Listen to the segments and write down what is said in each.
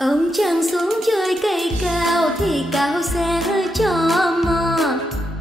ông chẳng xuống chơi cây cao thì cao sẽ cho mò.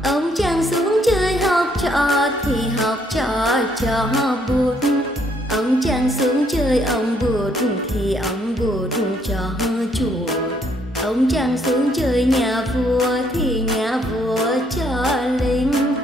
Ông chẳng xuống chơi học trò thì học trò cho bụt. Ông chẳng xuống chơi ông bụt thì ông bụt cho chùa ông chẳng xuống chơi nhà vua thì nhà vua cho lính.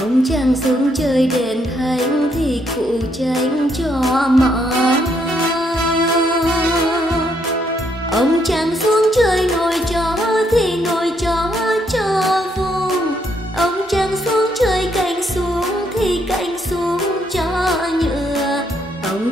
Ông chẳng xuống chơi đền thánh thì cụ tránh cho mọi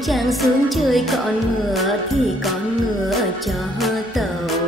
ông chẳng xuống chơi con ngựa thì con ngựa cho tàu.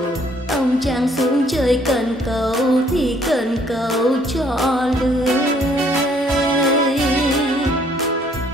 Ông chẳng xuống chơi cần cầu thì cần cầu cho lưới.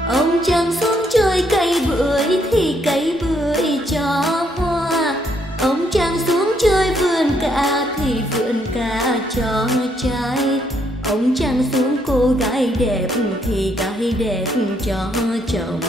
Ông chẳng xuống chơi cây bưởi thì cây bưởi cho hoa. Ông chẳng xuống chơi vườn cà thì vườn cà cho trái. Ông chẳng xuống cô gái đẹp thì gái đẹp cho chồng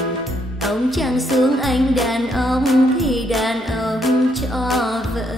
ông chẳng xuống anh đàn ông thì đàn ông cho vợ.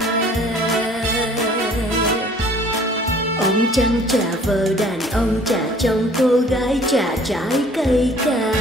Ông chẳng trả vợ, đàn ông trả chồng, cô gái trả trái cây cà.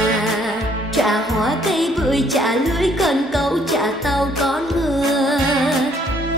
Trả hóa cây bưởi, trả lưới cần câu trả tàu con mưa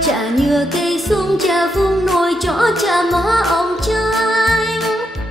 trả nhựa cây sung trả vung nồi chó, trả má ông trai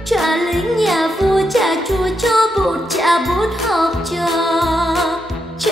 trả lính nhà vua, trả chùa cho bụt, trả bút học trò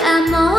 trả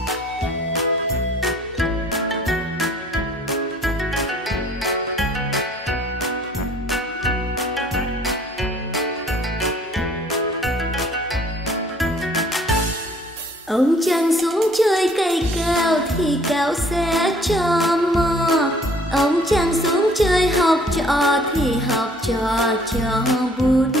Ông trăng xuống chơi cây cao thì cao sẽ cho mò. Ông trăng xuống chơi học trò thì học trò cho bút.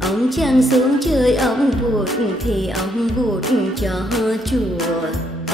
Ông trăng xuống chơi ông bụt thì ông bụt cho chùa.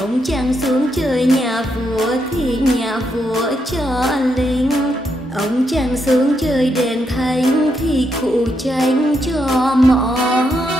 Ông trăng xuống chơi nhà vua thì nhà vua cho linh, Ông trăng xuống chơi đèn thánh thì cụ tránh cho mỏ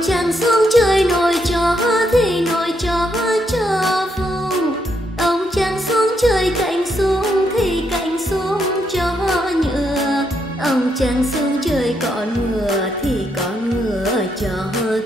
ông chẳng xuống chơi nồi chó thì nồi chó cho vùng. Ông chàng xuống chơi cạnh xuống, thì cạnh xuống cho nhựa. Ông chàng xuống chơi con ngựa thì con ngựa cho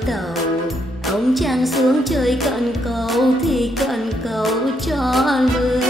tàu. Ông chàng xuống chơi cần cầu, thì cần cầu cho lưới.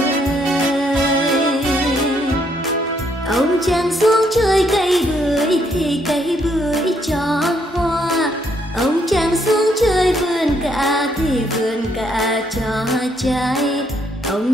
Ông chàng xuống chơi cây bưởi thì cây bưởi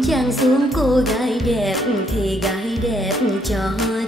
ông xuống, cô gái đẹp thì gái đẹp cho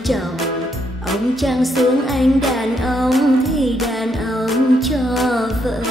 chồng. Ông chàng xuống, anh đàn ông thì đàn ông cho vợ.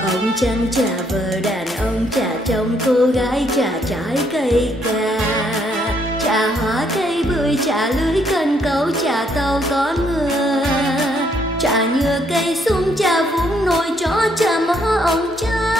Ông chàng trả vợ, đàn ông trả chồng, cô gái trả trái cây cà. Trả hoa cây bưởi, trả lưới cần câu trả tàu con ngựa. Trả nhựa cây sung trả vũng nồi chó, trả mỡ ông tranh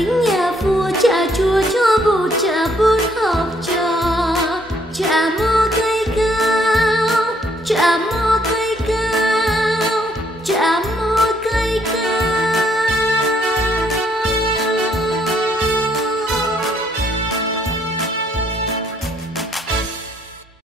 dính nhà vua trà chùa cho bột trà bút học trò.